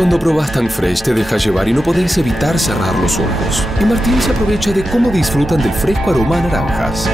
Cuando probas tan fresh te deja llevar y no podéis evitar cerrar los ojos. Y Martín se aprovecha de cómo disfrutan del fresco aroma a naranjas.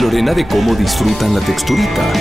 Lorena de cómo disfrutan la texturita.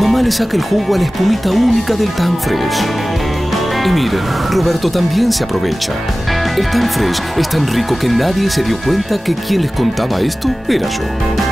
Mamá le saca el jugo a la espumita única del tan fresh. Y miren, Roberto también se aprovecha. El tan fresh es tan rico que nadie se dio cuenta que quien les contaba esto era yo.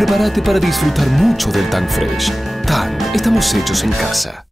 Prepárate para disfrutar mucho del tan fresh. Tan, estamos hechos en casa.